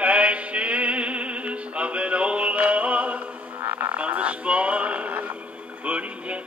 ashes of an old love, I found a spark burning yet.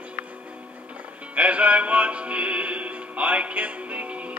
As I watched it, I kept thinking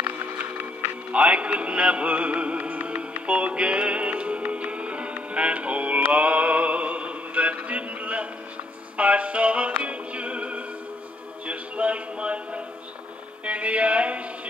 I could never forget an old love that didn't last. I saw the future just like my past in the ashes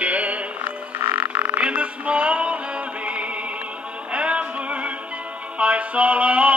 a in the smoldering embers. I saw love.